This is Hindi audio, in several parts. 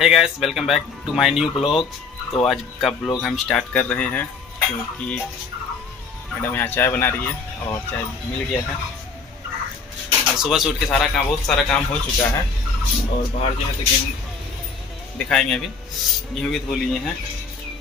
Hey guys welcome back to my new blog तो आज का ब्लॉग हम स्टार्ट कर रहे हैं, क्योंकि मैडम यहाँ चाय बना रही है और चाय मिल गया है। और सुबह से उठ के सारा काम, बहुत सारा काम हो चुका है और बाहर जो है तो गेहूँ दिखाएँगे अभी। गेहूँ भी धो लिए हैं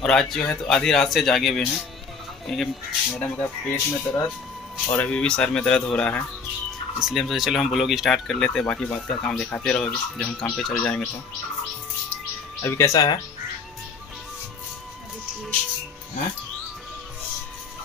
और आज जो है तो आधी रात से जागे हुए हैं, क्योंकि मैडम का पेट में दर्द और अभी भी सर में दर्द हो रहा है। इसलिए हम सोचे चलो हम ब्लॉग स्टार्ट कर लेते हैं, बाकी बात का काम दिखाते रहोगे जब हम काम पे चल जाएँगे तो। अभी कैसा है? हैं?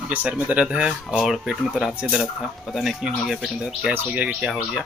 उनके सर में दर्द है और पेट में तो रात से दर्द था। पता नहीं क्यों हो गया पेट में दर्द। गैस हो गया कि क्या हो गया?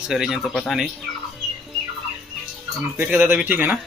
इसका रीजन तो पता नहीं। पेट का दर्द अभी ठीक है ना?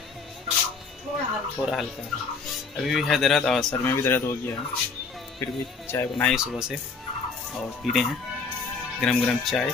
थोड़ा हल्का। है। अभी भी है दर्द और सर में भी दर्द हो गया है। फिर भी चाय बनाई सुबह से और पी रहे हैं। गरम गरम चाय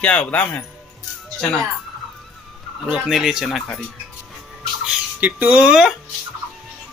क्या बदाम है? चना। वो अपने लिए चना खा रही है। किट्टू!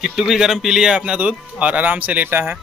किट्टू भी गर्म पी लिया अपना दूध और आराम से लेटा है।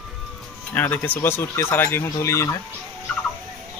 यहाँ देखिए, सुबह से उठ के सारा गेहूँ धो लिए हैं।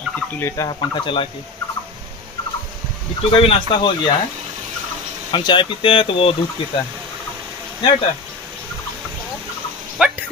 और किट्टू लेटा है पंखा चला के। किट्टू का भी नाश्ता हो गया है। हम चाय पीते हैं तो वो दूध पीता है। बेटा? बट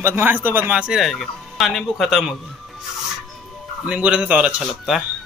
बदमाश तो बदमाश ही रहेगा। हाँ नींबू खत्म हो गया। नींबू रहते तो और अच्छा लगता है।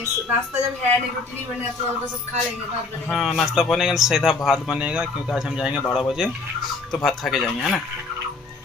नाश्ता जब है नहीं रोटी नहीं बने तो सब खा लेंगे भात बनेगा। हाँ नाश्ता बनेगा सीधा भात बनेगा क्योंकि आज हम जाएँगे बारह बजे तो भात खा के जाएँगे है ना?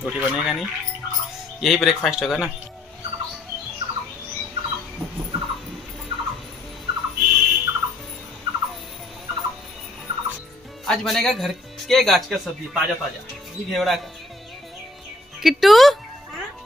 रोटी बनेगा नहीं। यही ब्रेकफास्ट होगा ना? आज बनेगा घर के गाछ का सब्ज़ी ताज़ा ताज़ा। ये घेवड़ा का। किट्टू?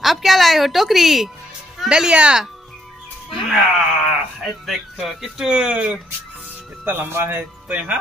आप क्या लाए हो टोकरी? डलिया? आह, ये देखो किट्टू। इतना लंबा है तो यहाँ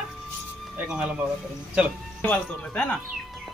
एक वहाँ लंबा हुआ करेंगे। चलो ये वाला तोड़ लेते हैं ना?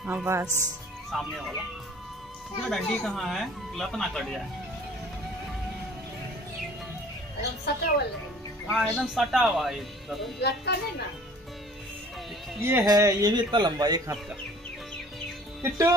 हाँ बस। सामने वाला। ये डंडी कहाँ है? लत ना कट जाए। हाँ एकदम सटा हुआ है एकदम। ये है ये भी इतना लंबा एक हाथ का। किट्टू!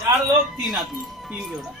चार लोग तीन आदमी। तीन जोड़ा।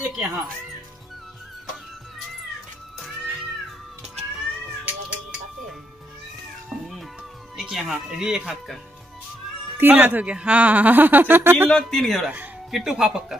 एक यहाँ। हम्म, एक यहाँ ये एक हाथ का। तीन हाथ हो गया हाँ अच्छा, तीन लोग तीन घेवड़ा किट्टू फापक का।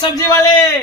सब्ज़ी वाले!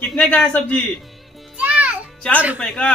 कितने का है सब्ज़ी? चार रुपए का।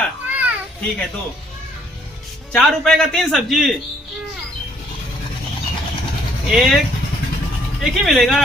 ठीक है दो। चार रुपए का तीन सब्ज़ी। एक एक ही मिलेगा।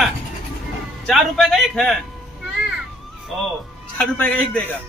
चार रुपए का एक है? हाँ। ओ चार रुपए का एक देगा।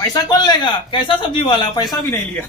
पैसा कौन लेगा? कैसा सब्ज़ी वाला? पैसा भी नहीं लिया।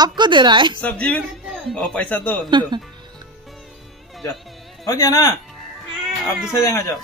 आपको दे रहा है। सब्ज़ी भी ओ पैसा तो लो जा। हो गया ना? आप दूसरे जगह जाओ।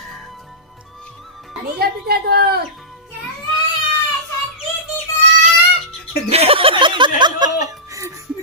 दे।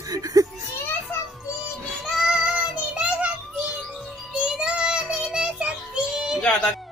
你的手机，你的你的手机，你的你的手机。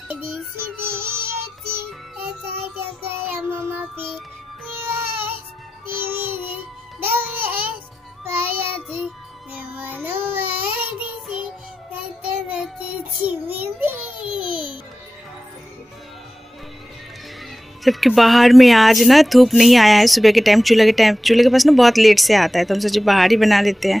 जबकि बाहर में आज ना धूप नहीं आया है, सुबह के टाइम चूल्हे के टाइम चूल्हे के पास ना बहुत लेट से आता है तो हम सोचे बाहर ही बना लेते हैं।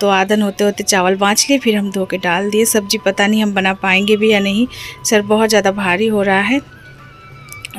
तो आधन होते होते चावल बाँच लिए, फिर हम धो के डाल दिए। सब्ज़ी पता नहीं हम बना पाएँगे भी या नहीं। सर बहुत ज़्यादा भारी हो रहा है,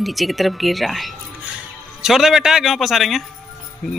नीचे की तरफ़ गिर रहा है। छोड़ दे बेटा गेहूँ पसारेंगे?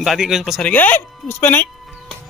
दादी गेहूँ पसारेंगे? ए, उस पर नहीं।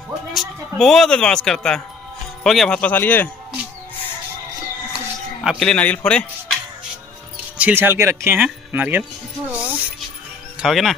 बहुत बदमाश करता है। हो गया भात पसा लिए। आपके लिए नारियल फोड़े। छील छाल के रखे हैं नारियल। खाओगे ना?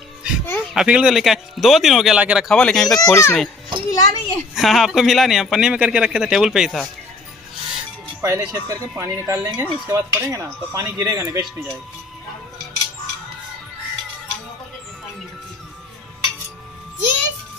आप ही लिए लेके आए। दो दिन हो गया ला के रखा हुआ लेकिन अभी तक फोड़िस नहीं। मिला नहीं है। हाँ आपको मिला नहीं हम पन्नी में करके रखे थे टेबल पे ही था। पहले छेद करके पानी निकाल लेंगे उसके बाद फोड़ेंगे ना तो पानी गिरेगा नहीं वेस्ट नहीं जाएगा।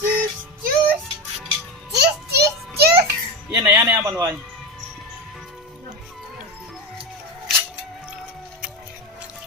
चीस, चीस, चीस, ये नया नया बनवाई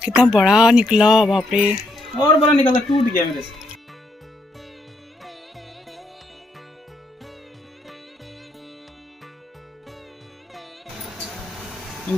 कितना बड़ा निकला बापरे। और बड़ा निकला तो टूट गया मेरे से।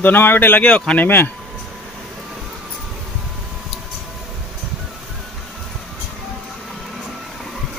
दोनों बेटे लगे हो खाने में?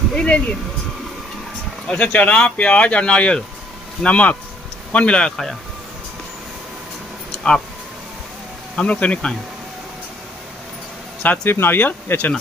ये ले लिए। अच्छा चना प्याज और नारियल नमक कौन मिलाया खाया? आप। हम लोग तो नहीं खाए। साथ सिर्फ़ नारियल या चना?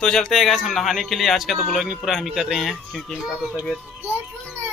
तो चलते हैं गैस हम नहाने के लिए। आज का तो ब्लॉगिंग पूरा हम ही कर रहे हैं क्योंकि इनका तो तबीयत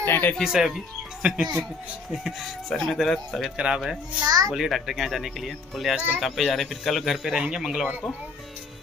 टेंट फ़ीस है अभी सर में दर्द तबीयत खराब है। बोलिए डॉक्टर के यहाँ जाने के लिए। बोले आज तुम काम पे जा रहे हैं फिर कल घर पे रहेंगे मंगलवार को।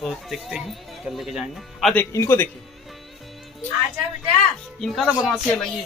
तो देखते हैं कल लेके जाएँगे। आ देख इनको देखिए आजा बेटा। इनका तो बदमाशी अलग ही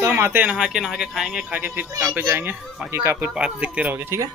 तो हम आते हैं नहा के नहा के खाएँगे खा के फिर काम पे जाएँगे। बाकी का फिर बात देखते रहोगे ठीक है?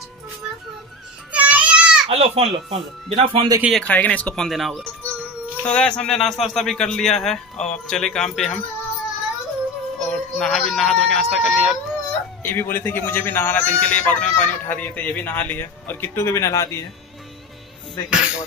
हेलो फ़ोन लो फ़ोन लो। बिना फ़ोन देखे ये खाएगा ना इसको फ़ोन देना होगा। तो गैस हमने नाश्ता वास्ता भी कर लिया है। और अब चले काम पे हम। नहा भी नहा धो के नाश्ता कर लिया। ये भी बोले थे कि मुझे भी नहाना तो इनके लिए बाथरूम में पानी उठा दिए थे ये भी नहा लिए। और किट्टू को भी नहा दिए। देखिए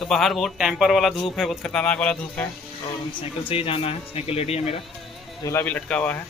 तो बाहर बहुत टेम्पर वाला धूप है बहुत खतरनाक वाला धूप है। और हम साइकिल से ही जाना है। साइकिल रेडी है मेरा। झोला भी लटका हुआ है।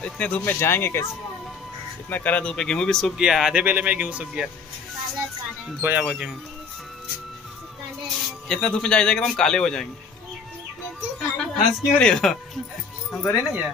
तो इतने धूप में जाएँगे कैसे? इतना कड़ा धूप है। गेहूँ भी सूख गया है। आधे बेले में गेहूँ सूख गया बोया हुआ गेहूँ। इतना धूप में जाए जाएगा तो हम काले हो जाएँगे। हंस क्यों रहे हो हम गोरे नहीं है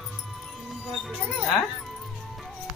हाँ?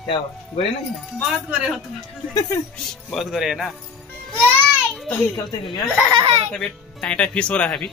क्या हुआ गोरे नहीं है बहुत गोरे हो। तुम बहुत गोरे है ना तो निकलते हैं भैया। तबीयत टाइम टाइम फ़ीस हो रहा है अभी।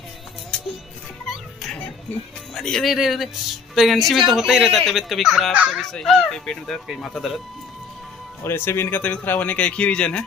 अरे अरे अरे अरे। प्रेगनेंसी में तो होता ही रहता है तबीयत कभी खराब कभी सही कभी पेट में दर्द कभी माथा दर्द। और ऐसे भी इनका तबीयत खराब होने का एक ही रीजन है।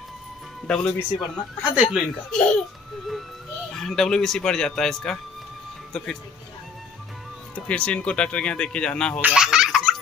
डब्ल्यू बी सी बढ़ना। हाँ देख लो इनका। डब्ल्यू बी सी बढ़ जाता है इसका। तो फिर तो फिर से इनको डॉक्टर के यहाँ देख जाना होगा।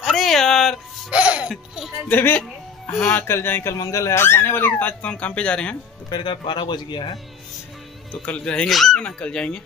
अरे यार! देवी हाँ कल जाए कल मंगल है। आज जाने वाले थे तो आज तो हम काम पे जा रहे हैं। दोपहर का बारह बज गया है। तो कल रहेंगे घर पे ना? कल जाएँगे।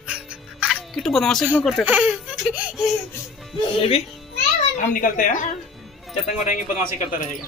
किट्टू बदमाशी क्यों करते थे भी हम निकलते हैं। चतंग रहेंगे बदमाशी करता रहेगा।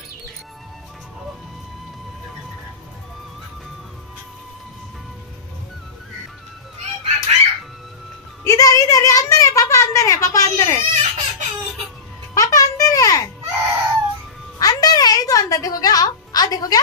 ये अंदर देखो क्या आओ आ देखो क्या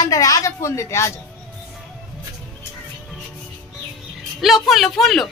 अंदर है आजा फ़ोन देते आजा लो, फ़ोन लो फ़ोन लो।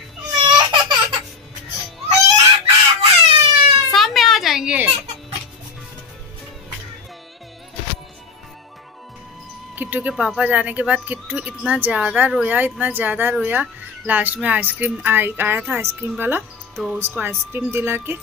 सामने आ जाएँगे। किट्टू के पापा जाने के बाद किट्टू इतना ज़्यादा रोया, इतना ज़्यादा रोया। लास्ट में आइसक्रीम आया था आइसक्रीम वाला तो उसको आइसक्रीम दिला के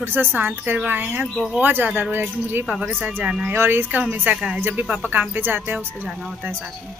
थोड़ा सा शांत करवाए हैं। बहुत ज़्यादा रोया कि मुझे भी पापा के साथ जाना है और इसका हमेशा का है। जब भी पापा काम पे जाते हैं, उसको जाना होता है साथ में।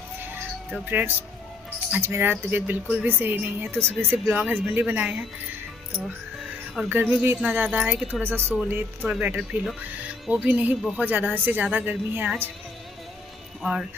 तो फ्रेंड्स आज मेरा तबीयत बिल्कुल भी सही नहीं है तो सुबह से ब्लॉग हस्बैंड ही बनाए हैं। तो और गर्मी भी इतना ज़्यादा है कि थोड़ा सा सो ले, थोड़ा बेटर फील हो। वो भी नहीं, बहुत ज़्यादा, हद से ज़्यादा गर्मी है आज। और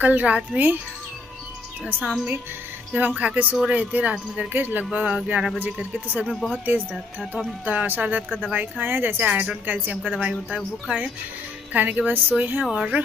कल रात में, शाम में जब हम खा के सो रहे थे रात में करके, लगभग ग्यारह बजे करके तो सर में बहुत तेज़ दर्द था। तो हम सर दर्द का दवाई खाए हैं, जैसे आयरन, कैल्शियम का दवाई होता है, वो खाए हैं। खाने के बाद सोए हैं और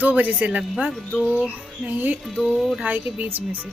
दो बजे से लगभग, दो नहीं, दो ढाई के बीच में से,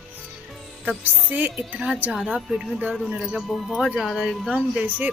तब से इतना ज़्यादा पेट में दर्द होने लगा, बहुत ज़्यादा, एकदम जैसे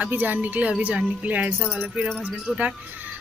अभी जान निकले, अभी जान निकले, ऐसा वाला। फिर हम हस्बैंड को उठाए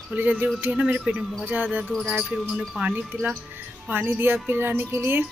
बोले जल्दी उठिए ना, मेरे पेट में बहुत ज़्यादा दर्द हो रहा है। फिर उन्होंने पानी पिला, पानी दिया पिलाने के लिए।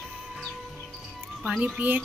पानी पिए,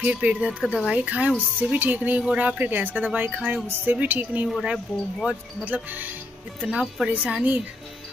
फिर पेट दर्द का दवाई खाएँ, उससे भी ठीक नहीं हो रहा। फिर गैस का दवाई खाएँ, उससे भी ठीक नहीं हो रहा है। बहुत मतलब इतना परेशानी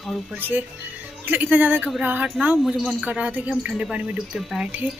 और ऊपर से मतलब इतना ज़्यादा घबराहट ना, मुझे मन कर रहा था कि हम ठंडे पानी में डूब के बैठे।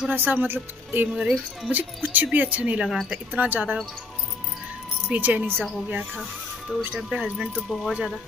थोड़ा सा मतलब एम करे मुझे कुछ भी अच्छा नहीं लग रहा था। इतना ज़्यादा बेचैनी सा हो गया था। तो उस टाइम पे हस्बैंड तो बहुत ज़्यादा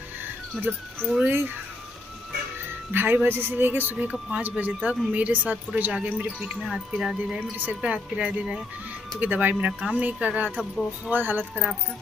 मतलब पूरे ढाई बजे से लेके सुबह का पाँच बजे तक मेरे साथ पूरे जागे, मेरे पीठ में हाथ पिरा दे रहे हैं, मेरे सिर पे हाथ पिरा दे रहे हैं, क्योंकि दवाई मेरा काम नहीं कर रहा था, बहुत हालत ख़राब था।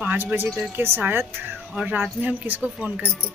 पाँच बजे करके शायद, और रात में हम किसको फ़ोन करते?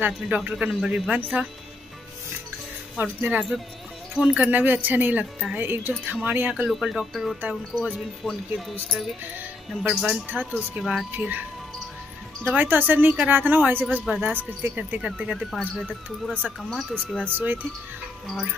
रात में डॉक्टर का नंबर भी बंद था, और उतने रात में फ़ोन करना भी अच्छा नहीं लगता है। एक जो हमारे यहाँ का लोकल डॉक्टर होता है, उनको हस्बैंड फ़ोन किए तो उसका भी नंबर बंद था तो उसके बाद फिर दवाई तो असर नहीं कर रहा था ना वैसे बस बर्दाश्त करते करते करते करते पाँच बजे तक थोड़ा सा कमा तो उसके बाद सोए थे। और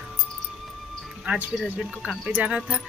आज फिर हस्बैंड को काम पे जाना था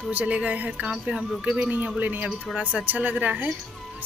तो चले गए हैं काम पे। हम रुके भी नहीं हैं, बोले, नहीं, अभी थोड़ा सा अच्छा लग रहा है।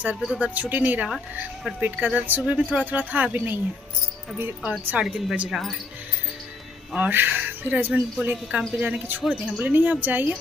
सर पे तो दर्द छूट ही नहीं रहा, पर पेट का दर्द सुबह भी थोड़ा थोड़ा था, अभी नहीं है। अभी साढ़े तीन बज रहा है। और फिर हस्बैंड बोले कि काम पे जाने की छोड़ दें। बोले, नहीं, आप जाइए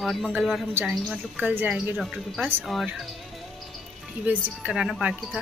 और मंगलवार हम जाएँगे मतलब कल जाएँगे डॉक्टर के पास और यू एस कराना बाकी था।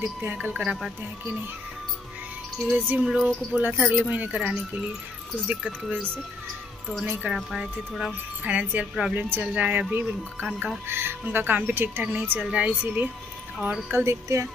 देखते हैं कल करा पाते हैं कि नहीं। यू एस हम लोगों को बोला था अगले महीने कराने के लिए। कुछ दिक्कत की वजह से तो नहीं करा पाए थे। थोड़ा फाइनेंशियल प्रॉब्लम चल रहा है अभी। उनका काम का, उनका काम भी ठीक ठाक नहीं चल रहा है, इसीलिए। और कल देखते हैं।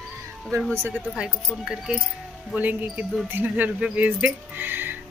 अगर हो सके तो भाई को फ़ोन करके बोलेंगे कि दो तीन हज़ार रुपये भेज दे।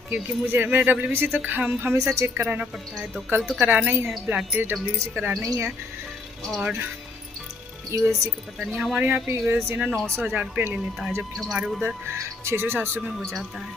क्योंकि मुझे मेरा डब्ल्यू तो हम, हमेशा चेक कराना पड़ता है। तो कल तो कराना ही है। ब्लड टेस्ट डब्ल्यूबीसी कराना ही है। और यू का पता नहीं। हमारे यहाँ पे यू ना नौ सौ हज़ार रुपया ले लेता है, जबकि हमारे उधर छः सौ, सात सौ में हो जाता है।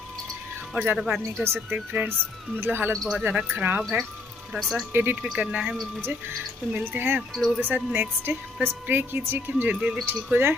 और ज़्यादा बात नहीं कर सकते फ्रेंड्स मतलब हालत बहुत ज़्यादा ख़राब है। थोड़ा सा एडिट भी करना है मुझे तो मिलते हैं आप लोगों के साथ नेक्स्ट डे बस प्रे कीजिए कि जल्दी जल्दी ठीक हो जाए।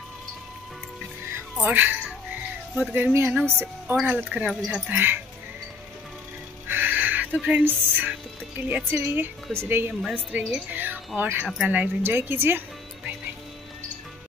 और बहुत गर्मी है ना, उससे और हालत ख़राब हो जाता है। तो फ्रेंड्स तब तक के लिए अच्छे रहिए, खुश रहिए, मस्त रहिए, और अपना लाइफ एंजॉय कीजिए।